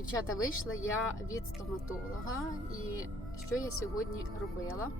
Дівчата вийшла я від стоматолога, і що я сьогодні робила?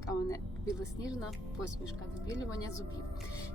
Яка у мене білосніжна посмішка, відбілювання зубів.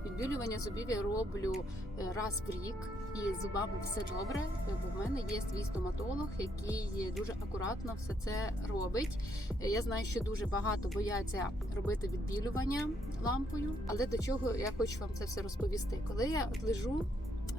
Відбілювання зубів я роблю е, раз в рік, і зубами все добре. е, Бо в мене є свій стоматолог, який дуже акуратно все це робить. Е, Я знаю, що дуже багато бояться робити відбілювання лампою, але до чого я хочу вам це все розповісти. Коли я лежу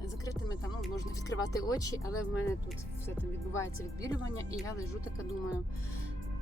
закритими там ну, можна відкривати очі, але в мене тут все там відбувається відбілювання, і я лежу така, думаю.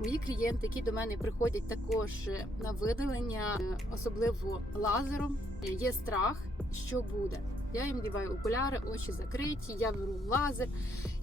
Мої клієнти, які до мене приходять також на видалення, е, особливо лазером, е, є страх, що буде. Я їм діваю окуляри, очі закриті, я беру лазер,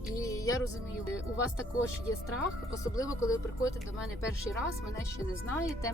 і я розумію, е, у вас також є страх, особливо коли ви приходите до мене перший раз, мене ще не знаєте.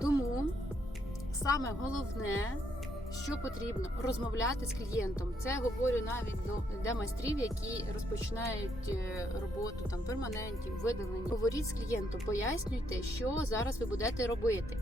Тому саме головне, що потрібно розмовляти з клієнтом. Це говорю навіть до для майстрів, які розпочинають е, роботу там перманентів, видалені. Говоріть з клієнтом, пояснюйте, що зараз ви будете робити.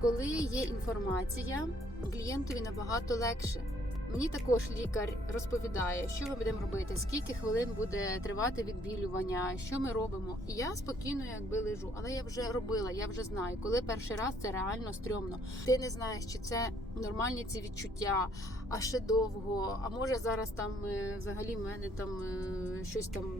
Коли є інформація, клієнтові набагато легше. Мені також лікар розповідає, що ми будемо робити, скільки хвилин буде тривати відбілювання, що ми робимо. І я спокійно якби лежу, але я вже робила, я вже знаю, коли перший раз це реально стрьомно. Ти не знаєш, чи це нормальні ці відчуття, а ще довго. А може зараз там е, взагалі в мене там е, щось там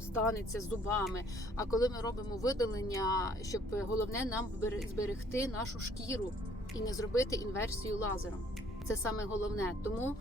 станеться з зубами. А коли ми робимо видалення, щоб головне нам зберегти нашу шкіру і не зробити інверсію лазером. Це саме головне. Тому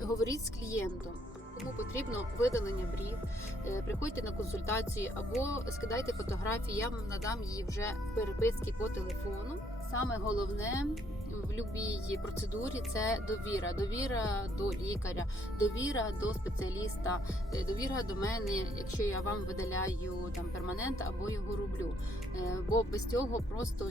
говоріть з клієнтом. Кому потрібно видалення брів, е, приходьте на консультації або скидайте фотографії, я вам надам її вже в переписці по телефону. Саме головне в будь-якій процедурі це довіра. Довіра до лікаря, довіра до спеціаліста, е, довіра до мене, якщо я вам видаляю там перманент або його роблю. Е, Бо без цього просто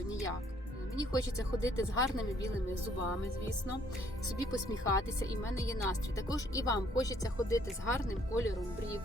ніяк. Мені хочеться ходити з гарними білими зубами, звісно, собі посміхатися, і в мене є настрій. Також і вам хочеться ходити з гарним кольором брів,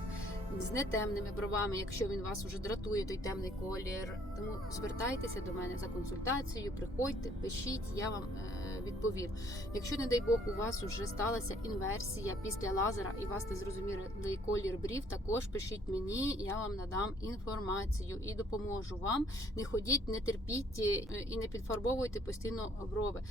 з нетемними бровами, якщо він вас уже дратує, той темний колір. Тому звертайтеся до мене за консультацією, приходьте, пишіть, я вам е, відповім. Якщо, не дай Бог, у вас вже сталася інверсія після лазера і вас не зрозумілий колір брів, також пишіть мені, я вам надам інформацію і допоможу вам. Не ходіть, не терпіть е, і не підфарбовуйте постійно брови.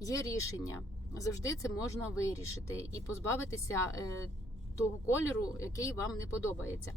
Є рішення. Завжди це можна вирішити і позбавитися е, того кольору, який вам не подобається.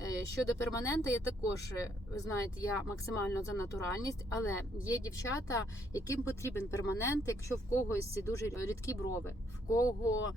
Е, Щодо перманента, я також, е, ви знаєте, я максимально за натуральність, але є дівчата, яким потрібен перманент, якщо в когось дуже рідкі брови, в кого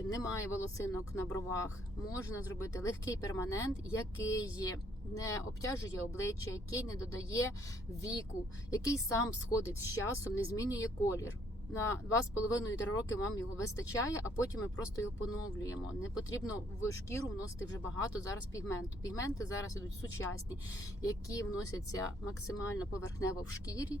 немає волосинок на бровах, можна зробити легкий перманент, який не обтяжує обличчя, який не додає віку, який сам сходить з часом, не змінює колір. На 2,5-3 роки вам його вистачає, а потім ми просто його поновлюємо. Не потрібно в шкіру вносити вже багато зараз пігменту. Пігменти зараз ідуть сучасні, які вносяться максимально поверхнево в шкірі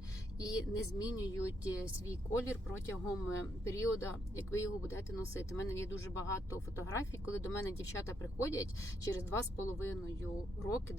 і не змінюють е, свій колір протягом е, періоду, як ви його будете носити. У мене є дуже багато фотографій, коли до мене дівчата приходять через 2,5 роки,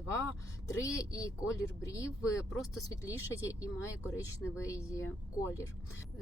2-3, і колір брів е, просто світлішає і має коричневий колір.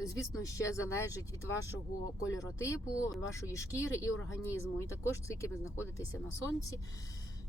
Звісно, ще залежить від вашого кольоротипу, вашої шкіри і організму, і також скільки ви знаходитеся на сонці.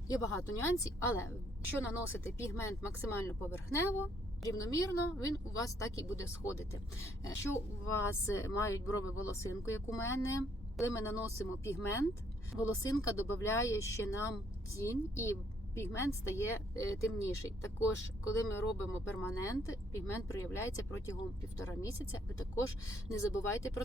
Є багато нюансів, але якщо наносите пігмент максимально поверхнево, рівномірно, він у вас так і буде сходити. Е, Якщо у вас е, мають брови волосинку, як у мене, коли ми наносимо пігмент, волосинка додає ще нам тінь і. Пігмент стає е, темніший. Також, коли ми робимо перманент, пігмент проявляється протягом півтора місяця. Ви також не забувайте про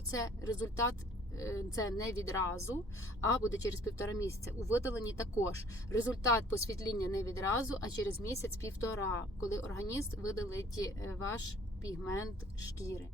це. Результат е, це не відразу, а буде через півтора місяця. У видаленні також результат посвітління не відразу, а через місяць-півтора, коли організм видалить е, ваш пігмент шкіри.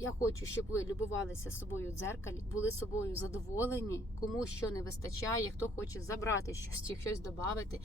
Я хочу, щоб ви любувалися собою в дзеркалі, були собою задоволені, кому що не вистачає, хто хоче забрати щось чи щось додати.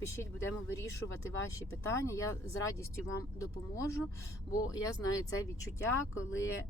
Пишіть, будемо вирішувати ваші питання. Я з радістю вам допоможу, бо я знаю це відчуття, коли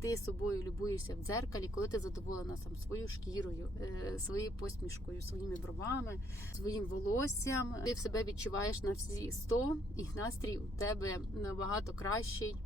ти собою любуєшся в дзеркалі, коли ти задоволена сам своєю шкірою, е, своєю посмішкою, своїми бровами, своїм волоссям. Ти в себе відчуваєш на всі 100, і настрій у тебе набагато кращий.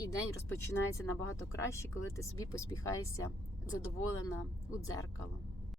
І день розпочинається набагато краще, коли ти собі поспіхаєшся задоволена у дзеркало.